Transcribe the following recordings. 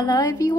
Hello everyone.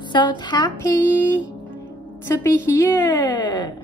So happy to be here.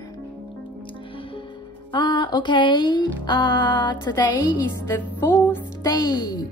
Uh, okay, uh, today is the fourth day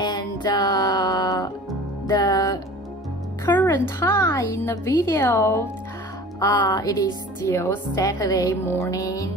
and uh, the current time in the video uh, it is still Saturday morning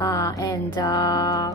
uh, and uh,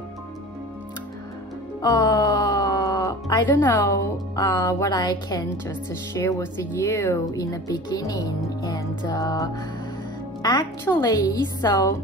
uh, I don't know uh, what I can just share with you in the beginning and uh, actually so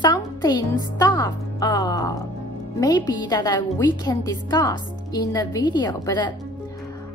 something stuff uh, maybe that uh, we can discuss in the video but uh,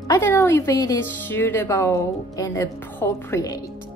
I don't know if it is suitable and appropriate.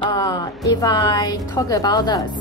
Uh, if I talk about this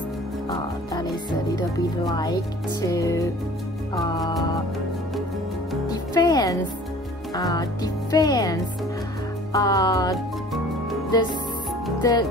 uh, that is a little bit like to uh, defense, uh, defense, uh, the the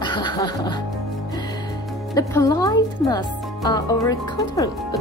the politeness uh, or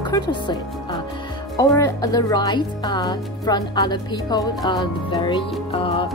courtesy uh, or the right uh, from other people uh, very uh,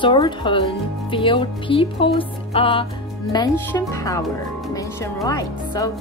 certain field people's uh, mention power mention right so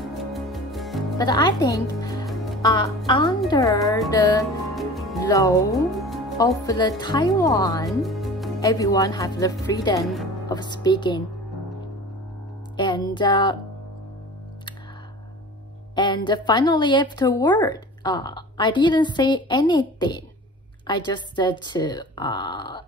but I think uh, under the law of the Taiwan. Everyone have the freedom of speaking. And uh, and finally afterward uh, I didn't say anything. I just said to uh,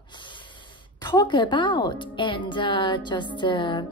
talk about and uh, just uh,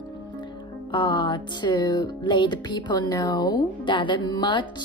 uh, to let the people know that much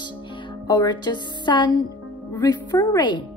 or just some referring.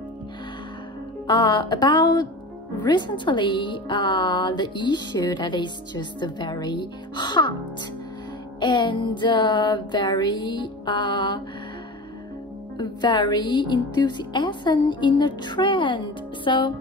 Uh, about recently uh, the issue that is just very hot and uh, very uh, very enthusiasm in the trend. So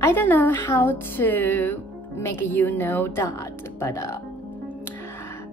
I don't know how to make you know that, but uh,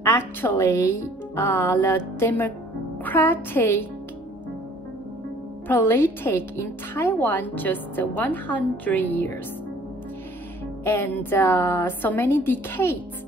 actually, uh, the democratic politics in Taiwan just 100 years. And uh, so many decades.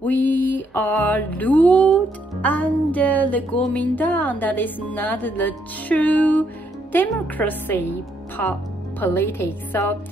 We are ruled under the Kuomintang. That is not the true democracy po politics. So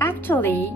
actually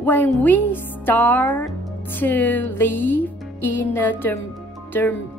when we start to live in a dem dem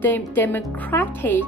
dem democratic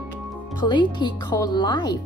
political life,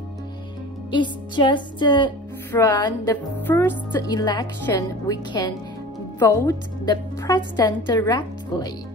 it's just uh, from the first election we can vote the president directly.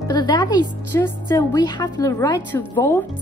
But that is just uh, we have the right to vote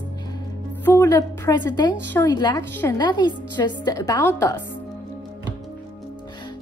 for the presidential election. That is just about us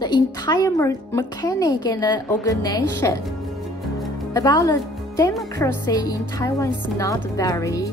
the entire me mechanic and the organization about the democracy in Taiwan is not very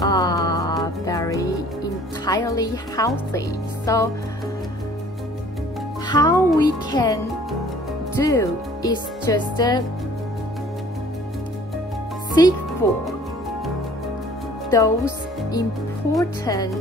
uh, very entirely healthy. So how we can do is just uh, seek for those important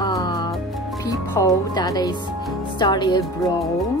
uh, people that is study abroad,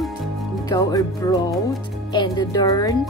go abroad and learn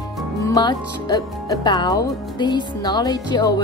much about this knowledge of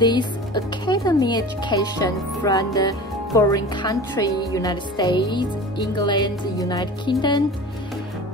this academy education from the foreign country, United States, England, United Kingdom,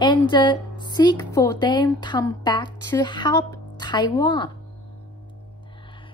and uh, seek for them come back to help Taiwan.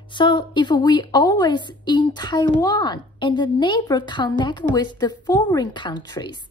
So if we always in Taiwan and never connect with the foreign countries,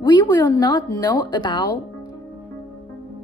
we will not know about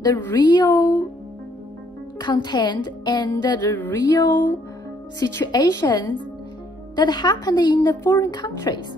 the real content and the real situations that happen in the foreign countries.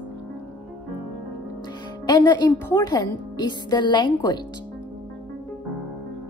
And the important is the language.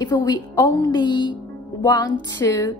If we only want to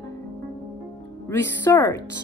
research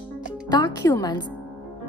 documents,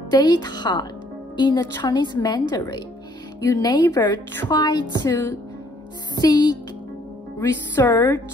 data in the Chinese Mandarin, you never try to seek, research,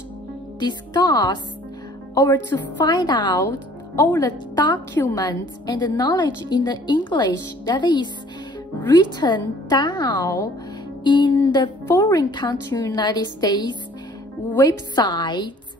discuss, or to find out all the documents and the knowledge in the English that is written down in the foreign country United States websites,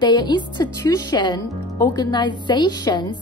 their institution, organizations,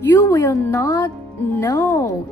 you will not know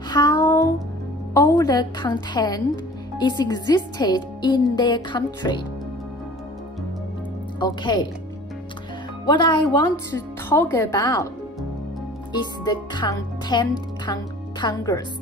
how all the content is existed in their country. Okay, what I want to talk about is the contempt con Congress.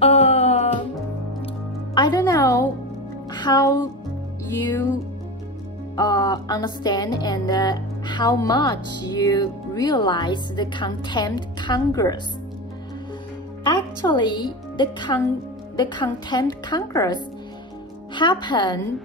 Uh, I don't know how you uh, understand and uh, how much you realize the contempt Congress. Actually, the, con the contempt Congress happened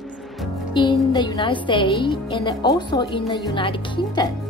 in the United States and also in the United Kingdom.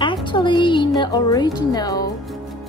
Actually, in the original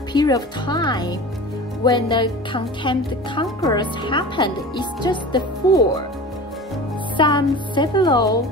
period of time, when the contempt Congress happened, it's just the four some several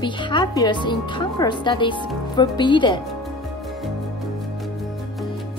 behaviors in Congress that is forbidden.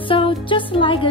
So just like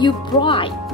you bribe,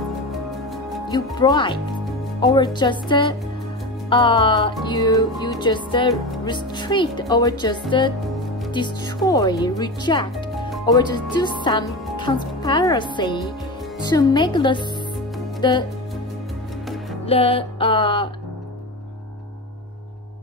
you bribe, or just uh, you you just restrict or just destroy, reject, or just do some conspiracy to make the the the uh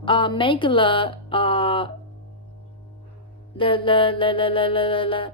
uh, make the uh, the the the the the the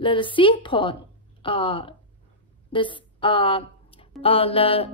the, the seaport uh this uh uh the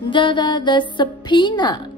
the the, the subpoena.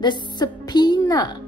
The subpoena.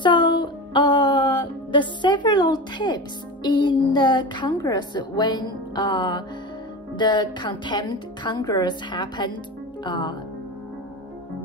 So uh the several tips in the Congress when uh the contempt Congress happened uh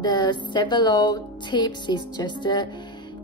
the several tips is just uh,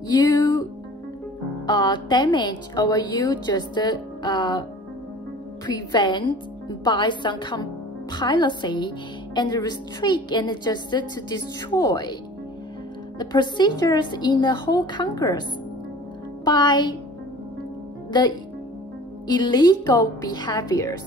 you uh, damage or you just uh, prevent by some compilation and restrict and just to destroy the procedures in the whole Congress by the illegal behaviors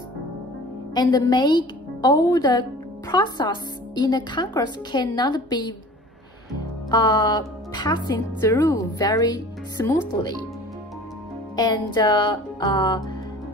and make all the process in the Congress cannot be uh, passing through very smoothly. And uh, uh,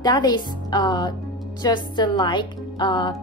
that is uh, just like uh,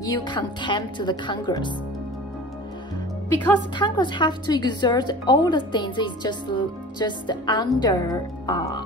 you contempt the Congress. Because Congress have to exert all the things is just just under uh,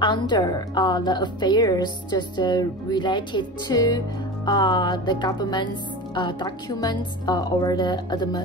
under the affairs just related to uh, the government's uh, documents uh, or the admi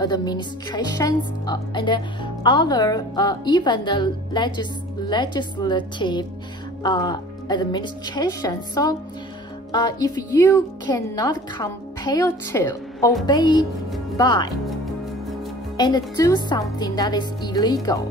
administrations uh, and other uh, even the legis legislative uh, administration. So uh, if you cannot compare to obey by and do something that is illegal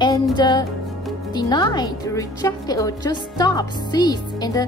and uh, deny, reject, or just stop, cease, and uh,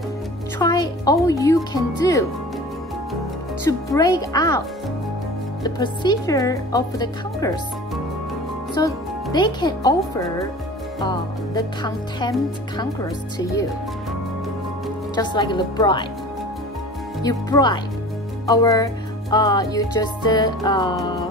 try all you can do to break out the procedure of the Congress so they can offer uh, the contempt Congress to you. Just like the bribe. You bribe or uh, you just uh,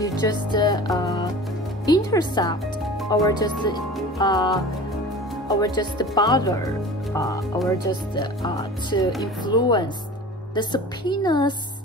you just uh, intercept or just uh, or just bother uh, or just uh, to influence the subpoenas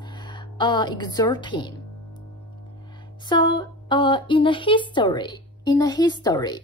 uh, exerting. So uh, in the history, in the history,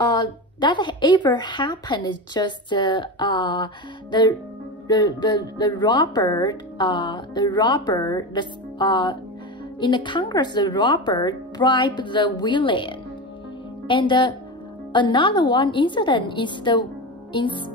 uh, that ever happened is just uh, uh, the, the the the Robert uh, the Robert the uh, in the Congress the Robert bribed the William, and uh, another one incident is the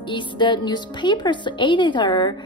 is the newspaper's editor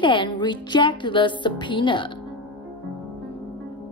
then reject the subpoena.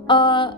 Uh,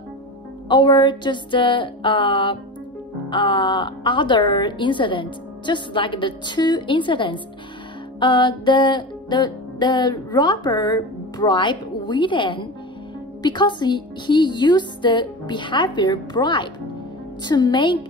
or just uh, uh, uh, other incidents, just like the two incidents. Uh, the the the robber bribe Whedon because he, he used the behavior bribe to make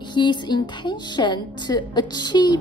his intention to achieve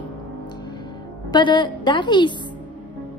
but uh, that is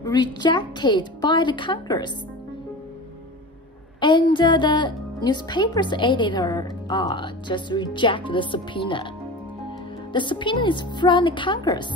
rejected by the Congress. And uh, the newspaper's editor uh, just reject the subpoena. The subpoena is from the Congress.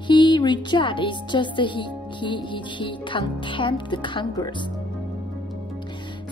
He reject it's just he he he, he contempt the Congress.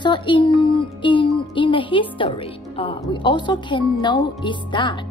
So in in in the history, uh, we also can know is that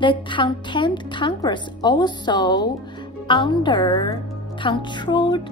the contempt Congress also under controlled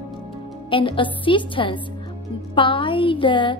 and assistance by the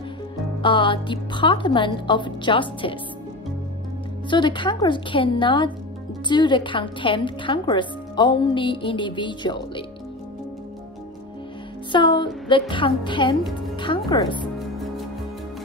uh, Department of Justice. So the Congress cannot do the contempt Congress only individually. So the contempt Congress,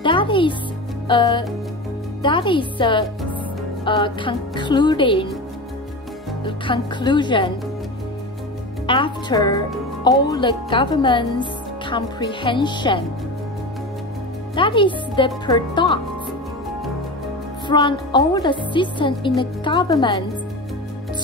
that is a, that is a, a concluding a conclusion after all the government's comprehension. That is the product from all the systems in the government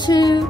to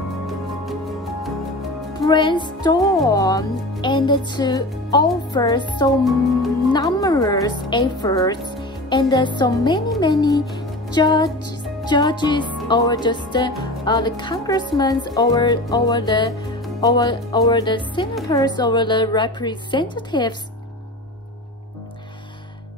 brainstorm and to offer so numerous efforts and so many many judges judges or just uh, the congressmen or or the over, over the senators, over the representatives.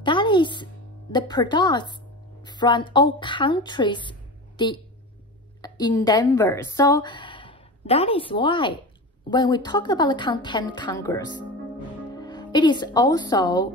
That is the products from all countries the endeavor. So that is why when we talk about the contempt Congress, it is also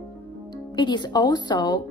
it is also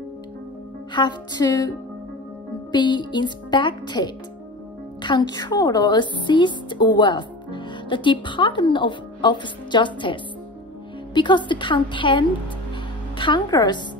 have to be inspected, controlled or assist with the Department of, of Justice because the content Congress,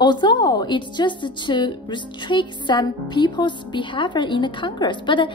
although it's just to restrict some people's behavior in the Congress, but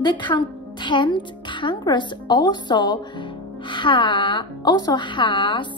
the contempt Congress also ha also has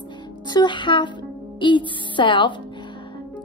to have itself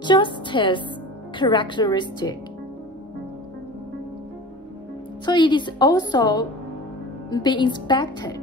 justice characteristic. So it is also be inspected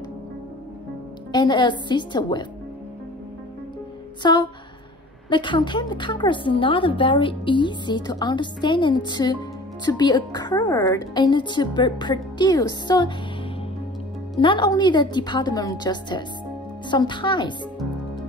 and assisted with. So the contempt Congress is not very easy to understand and to, to be occurred and to be produced. So not only the Department of Justice, sometimes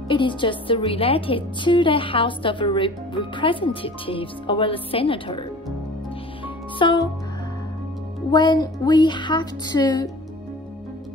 it is just related to the House of Representatives or the Senator. So when we have to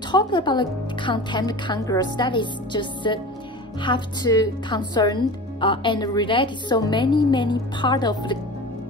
talk about the contempt Congress, that is just have to concern uh, and relate so many, many part of the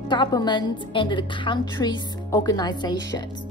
government and the country's organizations.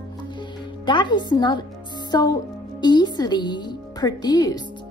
That is not so easily produced.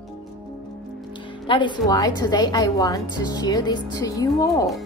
That is why today I want to share this to you all.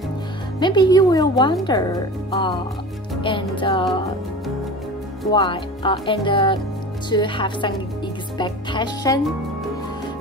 Maybe you will wonder uh, and uh, why uh, and uh, to have some expectation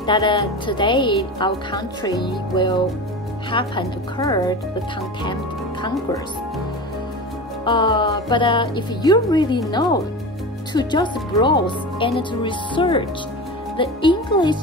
that uh, today our country will happen occur the contempt Congress. Uh, but uh, if you really know to just browse and to research the English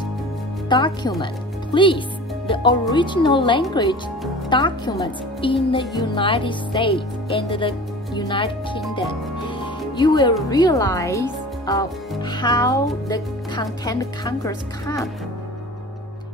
document, please, the original language documents in the United States and the United Kingdom, you will realize of how the contempt Congress come,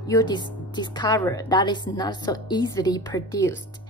you dis discover that is not so easily produced.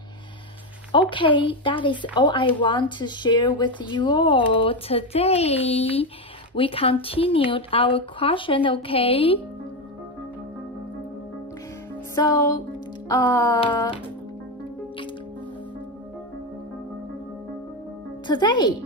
Okay, that is all I want to share with you all today. We continued our question, okay? So, uh, today,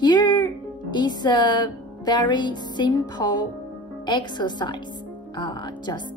here is a very simple exercise. Uh, just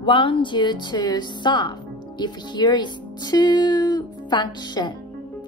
want you to solve. If here is two function,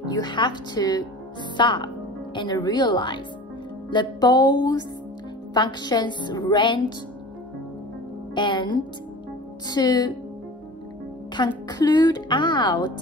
you have to solve and realize that both functions range and to conclude out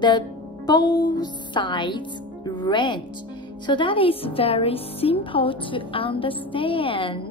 the both sides range. So that is very simple to understand.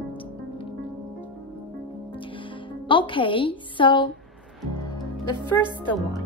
Okay, so the first one.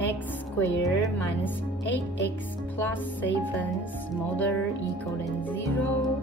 x squared minus 8x plus 7 smaller equal than 0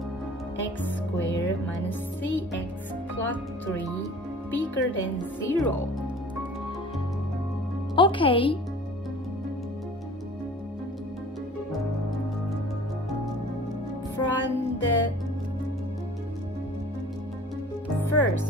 x squared minus cx plus 3 bigger than 0 okay. From the first.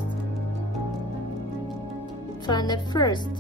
From the first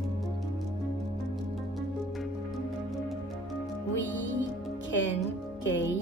we can get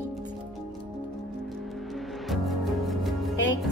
x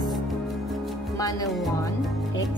minus 1 x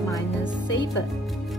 minus 7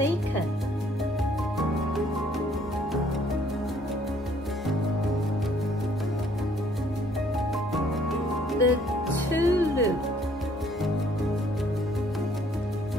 the the two loop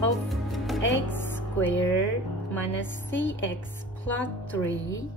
of x squared minus cx plus 3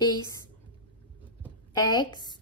is x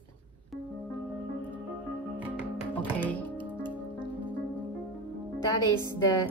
that is the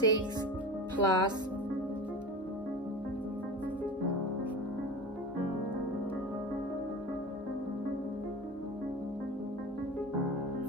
6 plus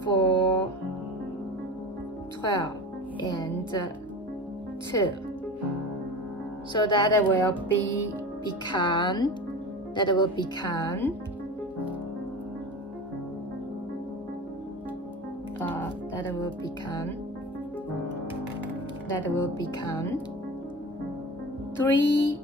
four, twelve, and uh, two. So that will be become that it will become that will become that will become three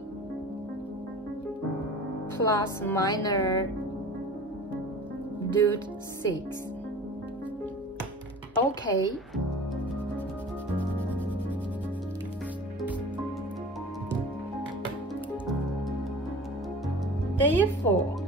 plus minor root six. Okay. Therefore,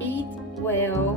it will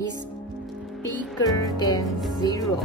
is bigger than 0.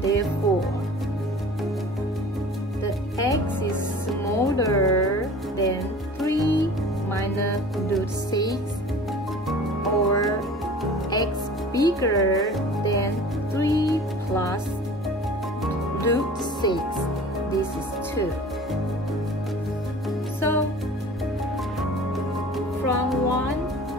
Therefore, the x is smaller than 3 minus root 6 or x bigger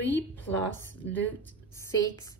3 plus root 6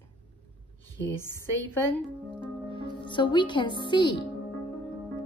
is 7. So we can see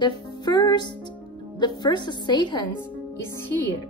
the first, the first sentence is here.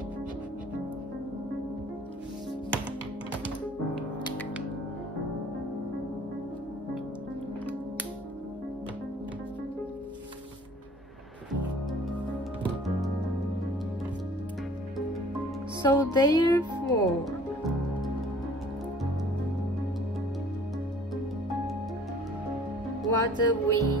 What we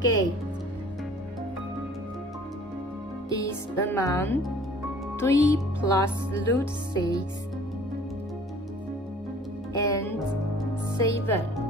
get is amount 3 plus root 6 and 7.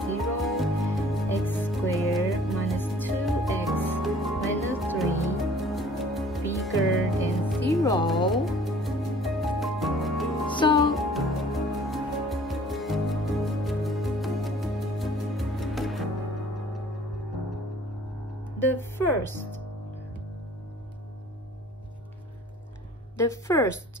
First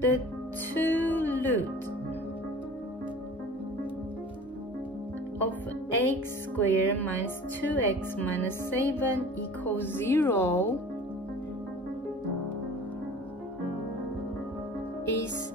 the two root of x squared minus 2x minus 7 equals 0 is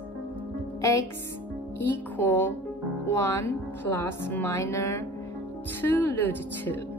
x equal 1 plus minus 2 root 2.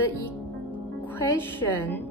The equation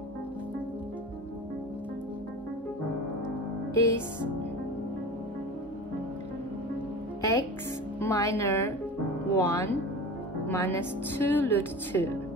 is x minus 1 minus 2 root 2.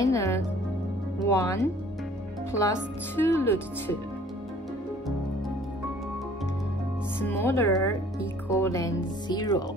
Minus 1 plus 2 root 2 smaller equal than 0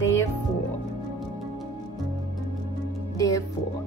therefore therefore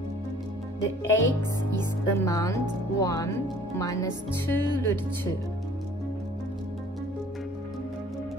the x is amount 1 minus 2 root 2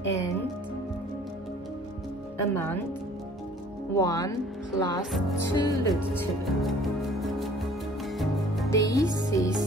and amount 1 plus 2 root 2. This is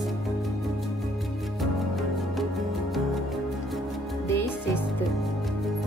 this is the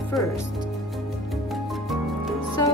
first. So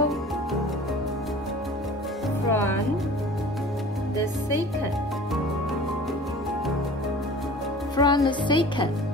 from the second from the second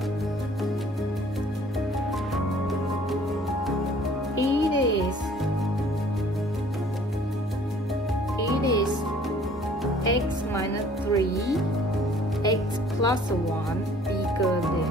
plus 1 bigger than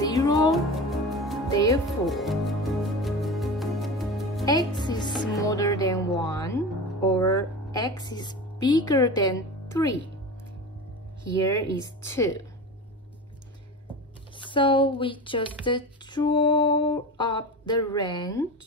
0 therefore x is smaller than 1 or x is bigger than 3 here is 2 so we just draw up the range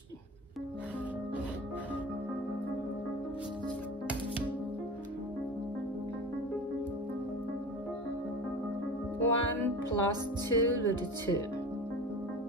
plus 2 root 2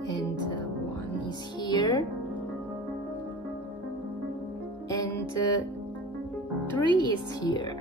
and uh, 1 is here. And uh, 3 is here.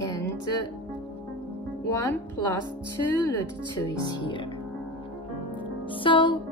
And uh, 1 plus 2 root 2 is here. So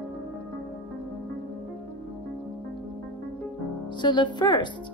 so the first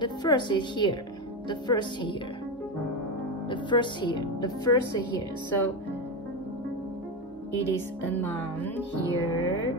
the first is here. The first here first here, the first here. So it is a amount here.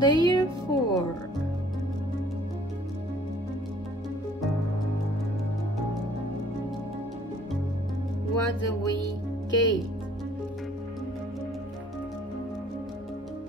Therefore, what we get?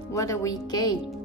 What we get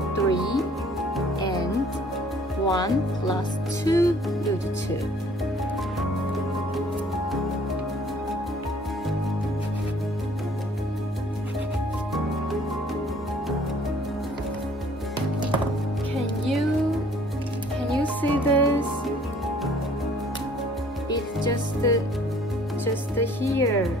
here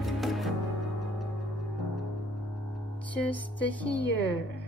just here.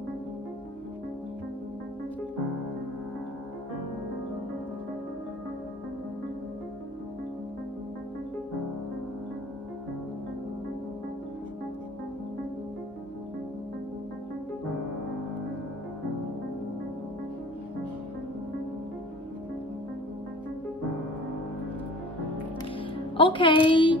Okay,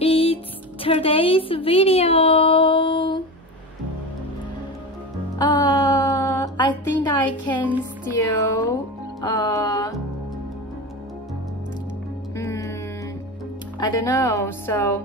it's today's video. Uh, I think I can still, uh, mm, I don't know. So,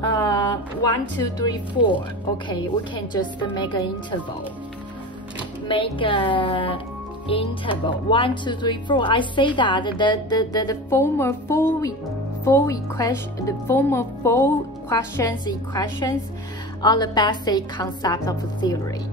uh, one, two, three, four. Okay, we can just make an interval. Make a interval one two three four. I say that the the the, the former four four equation the former four questions equations are the basic concept of theory.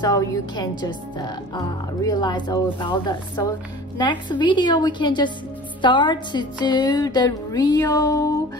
So you can just uh, uh, realize all about that. So next video we can just start to do the real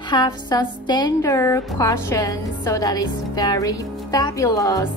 have some standard questions. So that is very fabulous.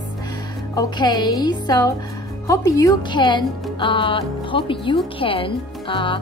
Okay so hope you can uh, hope you can uh,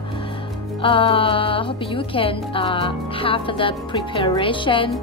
uh, hope you can uh, have the preparation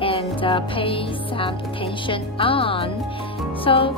and uh, pay some attention on. So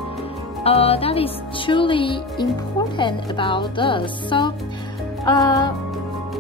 uh, that is truly important about this. So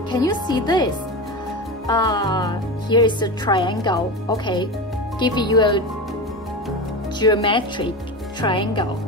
can you see this? Here is a triangle. Okay. Give you a geometric triangle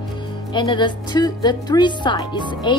and the two the three side is a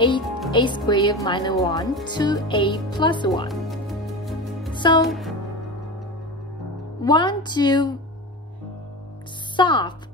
a a squared minus 1 to a plus 1 so want to solve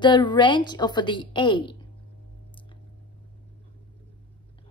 the range of the a.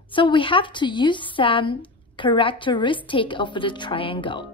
So we have to use some characteristic of the triangle.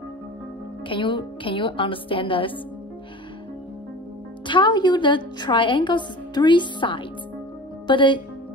Can you can you understand this tell you the triangle's three sides, but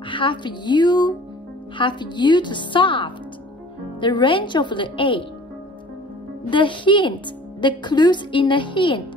have you have you to solve the range of the A. The hint, the clues in the hint,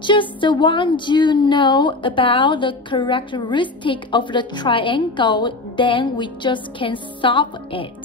just the one you know about the characteristic of the triangle, then we just can solve it.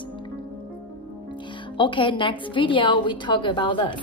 Okay, next video we talk about this.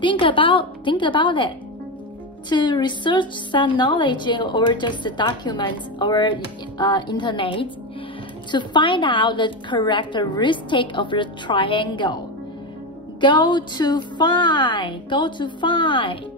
Think about think about it to research some knowledge or just documents or uh, internet to find out the characteristic of the triangle. Go to find, go to find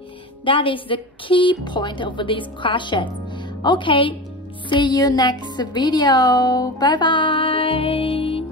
That is the key point of this question. Okay, see you next video. Bye bye.